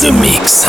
The Mix.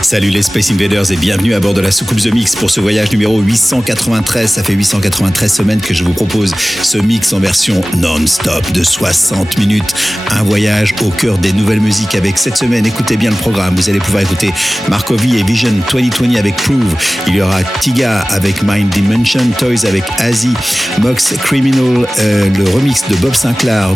Salut les Space Invaders et bienvenue à bord de la soucoupe The Mix pour ce voyage numéro 893. Ça fait 893 semaines que je vous propose ce mix en version non-stop de 60 minutes. Un voyage au cœur des nouvelles musiques avec cette semaine. Écoutez bien le programme. Vous allez pouvoir écouter Markovi et Vision 2020 avec Prove. Il y aura Tiga avec Mind Dimension, Toys avec Azi, Mox Criminal, euh, le remix de Bob Sinclair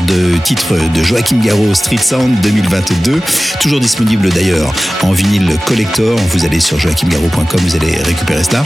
de titre de Joachim Garraud Street Sound 2022. Toujours disponible d'ailleurs en vinyle collector. Vous allez sur joachimgarraud.com, vous allez récupérer cela.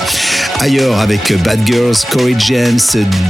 Ailleurs avec Bad Girls, Corey James,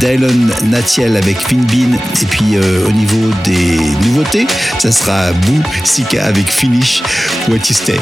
Dylan Natiel avec Finn Bean. Et puis euh, au niveau des nouveautés, ça sera Boo Sika avec Finish What You Stay.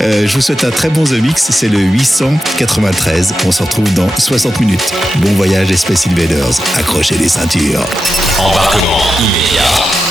Euh, je vous souhaite un très bon The Mix. C'est le 893. On se retrouve dans 60 minutes. Bon voyage, Space Invaders. Accrochez les ceintures. Embarquement immédiat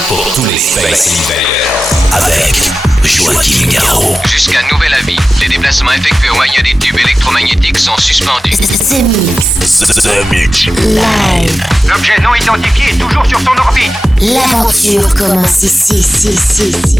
pour tous les Space Invaders. Avec Joachim Garraud. Jusqu'à nouvel avis, les déplacements effectués au moyen des tubes électromagnétiques sont suspendus. The Mix. The Mix. Live. L'objet non identifié est toujours sur son orbite. L'aventure commence ici, ici, ici, ici.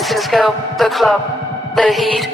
Francisco, the club, the heat.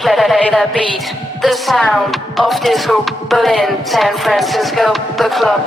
Play, play the beat, the sound of disco. Berlin, San Francisco, the club,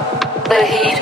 the heat.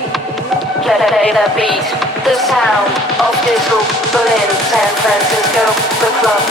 Play, play the beat, the sound of disco. Berlin, San Francisco, the club,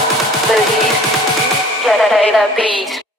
the heat. Play, play the beat.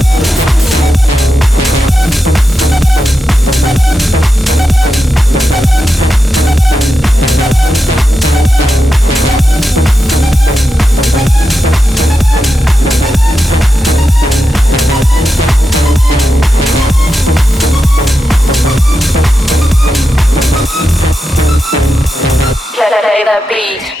that beat.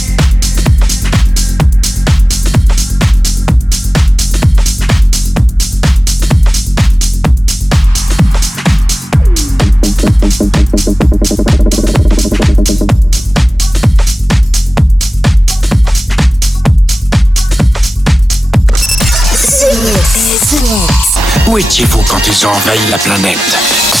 Ils ont la planète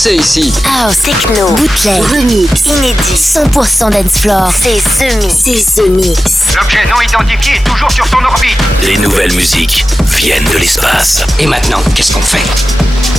Danser ici. House, techno, bootleg, remix, inédit, 100% dance floor. C'est The Mix. C'est The Mix. L'objet non identifié est toujours sur son orbite. Les nouvelles musiques viennent de l'espace. Et maintenant, qu'est-ce qu'on fait?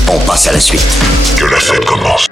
On passe à la suite. Que la fête commence.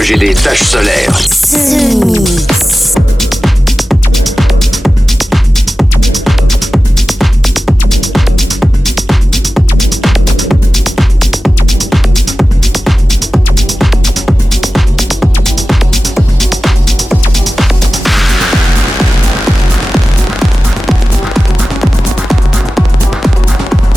J'ai des taches solaires.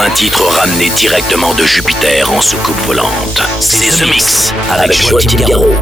un titre ramené directement de Jupiter en soucoupe volante. C'est The Mix avec Joachim Garraud.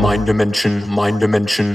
mind dimension, mind dimension.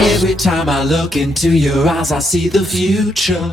Every time I look into your eyes, I see the future.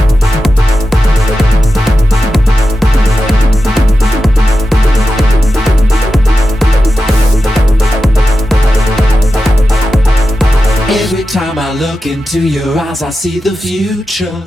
I look into your eyes, I see the future.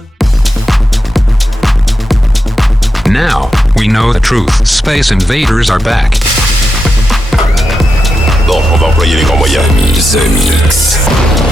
Now, we know the truth. Space invaders are back. Bon, on va employer les grands moyens. The Mix.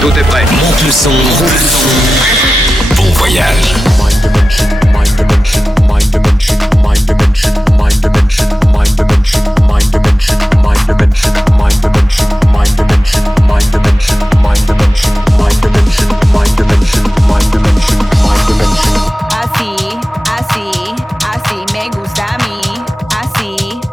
Tout est prêt. Monte le son, le son. Bon voyage.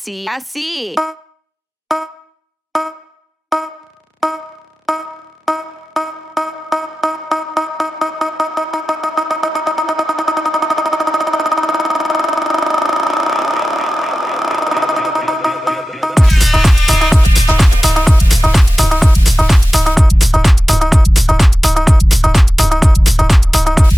See, I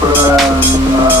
Supremo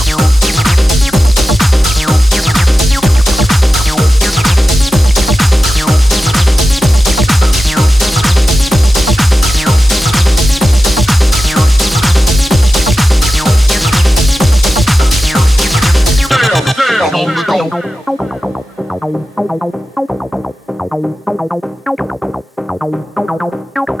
Thank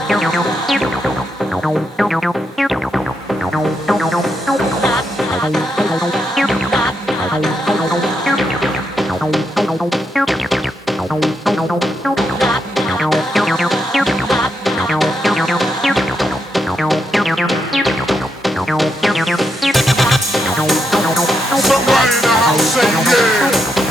you.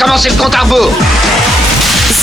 Commencez le compte à rebours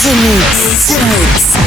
The Mix, The Mix.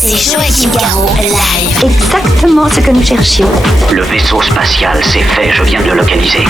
C'est Joachim Garraud, live. Exactement ce que nous cherchions. Le vaisseau spatial, c'est fait, je viens de le localiser.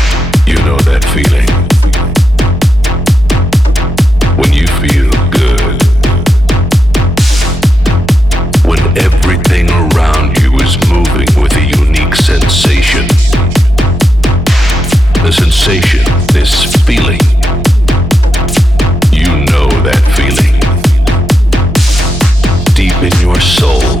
in your soul.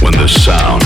When the sound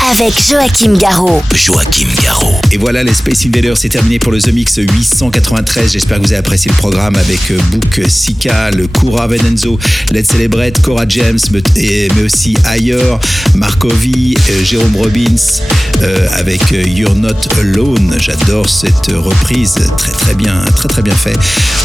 Avec Joachim Garraud. Joachim Garraud. Et voilà, les Space Invaders, c'est terminé pour le The Mix 893. J'espère que vous avez apprécié le programme avec euh, Book Sika, le Kura Venenzo, Let's Celebrate, Cora James, mais aussi Ayer, Markovi, euh, Jérôme Robbins, euh, avec You're Not Alone. J'adore cette reprise, très très bien, très très bien fait.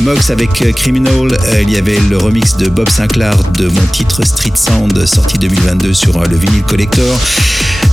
Mox avec Criminal, il y avait le remix de Bob Sinclair de mon titre Street Sound sorti 2022 sur le vinyle collector.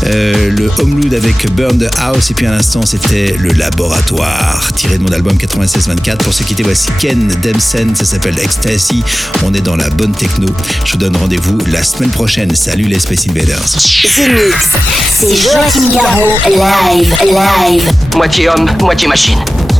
Euh, le Homeload avec Burn the House. Et puis à l'instant, c'était le Laboratoire, tiré de mon album 96-24. Pour ceux qui étaient, voici Ken Demsen. Ça s'appelle Ecstasy. On est dans la bonne techno. Je vous donne rendez-vous la semaine prochaine. Salut les Space Invaders. The Mix, c'est Joachim Garraud, live, live. Moitié homme, moitié machine.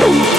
Je